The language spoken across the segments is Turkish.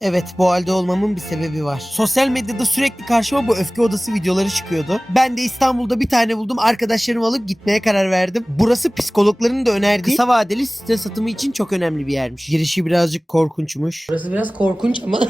Evet bu halde olmamın bir sebebi var. Sosyal medyada sürekli karşıma bu öfke odası videoları çıkıyordu. Ben de İstanbul'da bir tane buldum. Arkadaşlarımı alıp gitmeye karar verdim. Burası psikologların da önerdiği kısa vadeli stres atımı için çok önemli bir yermiş. Girişi birazcık korkunçmuş. Burası biraz korkunç ama.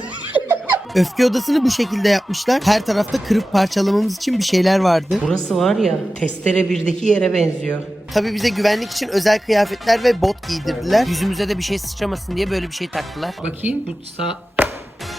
Öfke odasını bu şekilde yapmışlar. Her tarafta kırıp parçalamamız için bir şeyler vardı. Burası var ya testere 1'deki yere benziyor. Tabii bize güvenlik için özel kıyafetler ve bot giydirdiler. Yüzümüze de bir şey sıçramasın diye böyle bir şey taktılar. Bakayım bu sağ...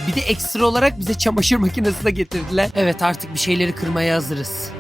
Bir de ekstra olarak bize çamaşır makinesi de getirdiler. Evet artık bir şeyleri kırmaya hazırız.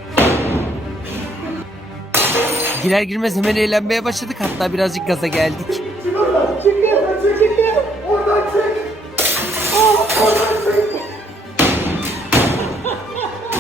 Girer girmez hemen eğlenmeye başladık hatta birazcık gaza geldik.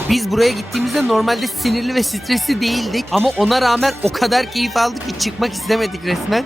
Biz buraya gittiğimizde normalde sinirli ve stresli değildik ama ona rağmen o kadar keyif aldık ki çıkmak istemedik resmen.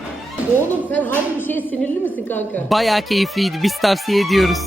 Oğlum sen harbi bir şeye sinirli misin kanka? Bayağı keyifliydi biz tavsiye ediyoruz.